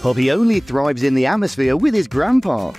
Poppy only thrives in the atmosphere with his grandpa.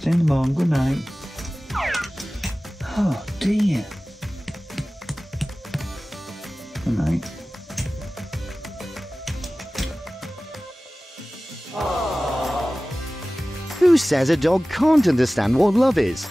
Sing along, good night. Oh dear. Good night. Who says a dog can't understand what love is?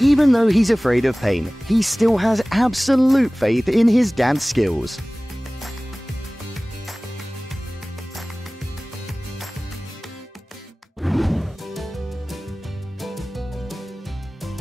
Even though he's afraid of pain, he still has absolute faith in his dad's skills.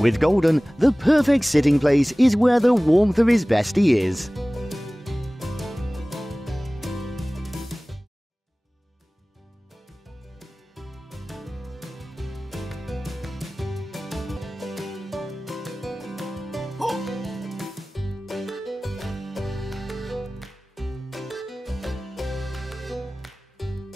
With Golden, the perfect sitting place is where the warmth of his bestie is.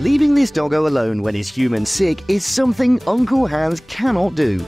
Leaving this doggo alone when his human sick is something Uncle Hans cannot do.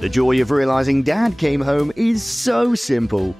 The joy of realizing Dad came home is so simple.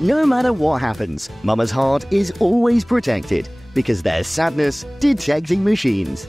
No matter what happens, Mama's heart is always protected because there's sadness detecting machines.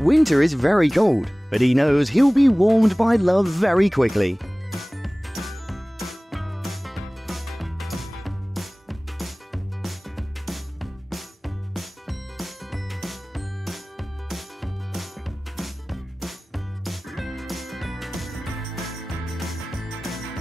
Winter is very cold, but he knows he'll be warmed by love very quickly.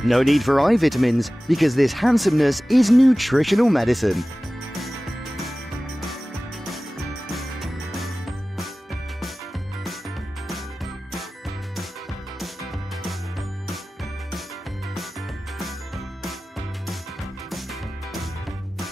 No need for eye vitamins because this handsomeness is nutritional medicine.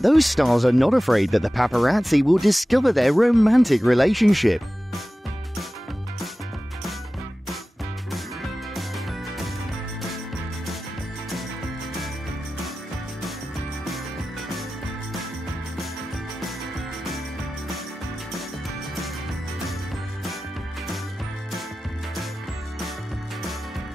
Those stars are not afraid that the paparazzi will discover their romantic relationship.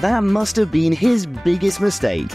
That must have been his biggest mistake.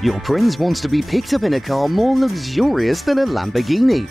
Your prince wants to be picked up in a car more luxurious than a Lamborghini.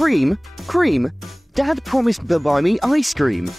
Cream? Cream? Dad promised to buy me ice cream.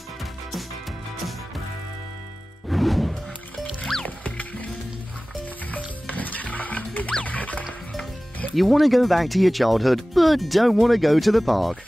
You want to go back to your childhood, but don't want to go to the park.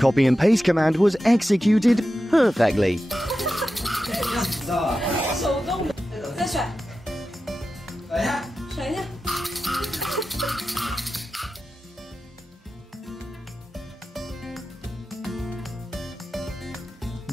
copy and paste command was executed perfectly.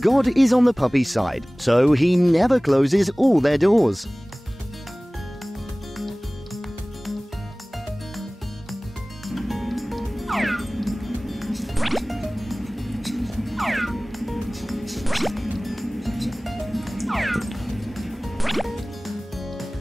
God is on the puppy's side, so he never closes all their doors.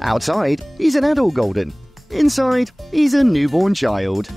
Outside, he's an adult golden. Inside, he's a newborn child.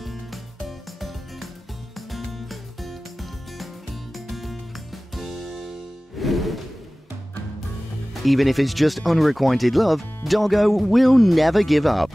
Even if it's just unrequited love, Doggo will never give up.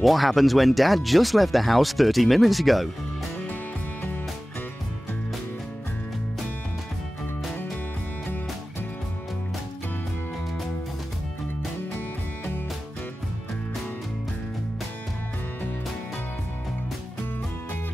What happens when Dad just left the house 30 minutes ago?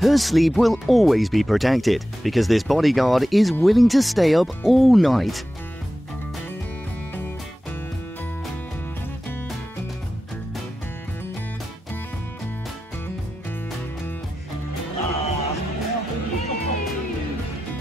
Her sleep will always be protected because this bodyguard is willing to stay up all night.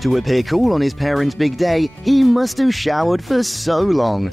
To appear cool on his parents' big day, he must have showered for so long.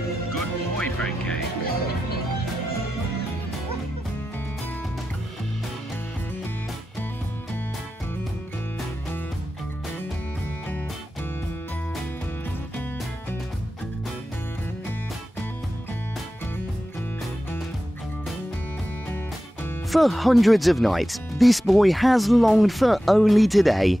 For hundreds of nights, this boy has longed for only today.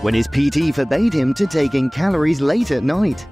When his PT forbade him to take in calories late at night.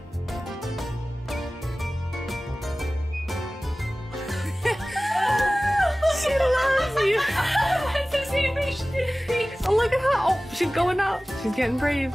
She's going up. She's getting brave.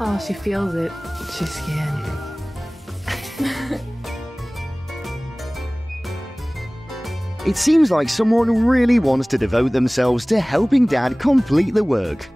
Oh, she feels it. She's scared. It seems like someone really wants to devote themselves to helping Dad complete the work.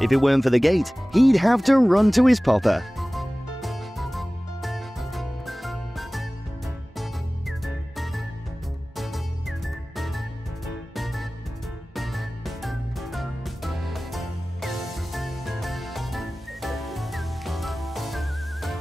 If it weren't for the gate, he'd have to run to his popper.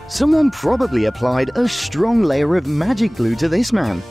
Someone probably applied a strong layer of magic glue to this man.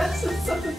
That's so cute.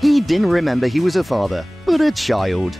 He didn't remember he was a father, but a child.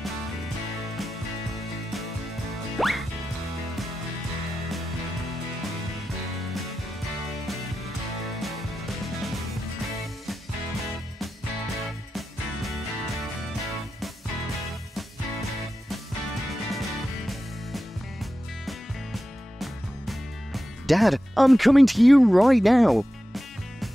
Dad, I'm coming to you right now.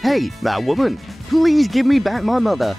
Hey, that woman, please give me back my mother.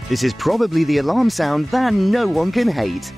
This is probably the alarm sound that no one can hate.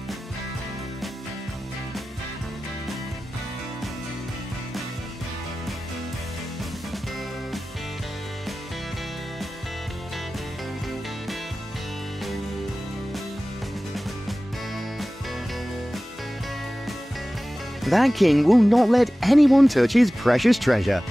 That king will not let anyone touch his precious treasure.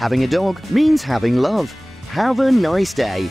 Having a dog means having love. Have a nice day.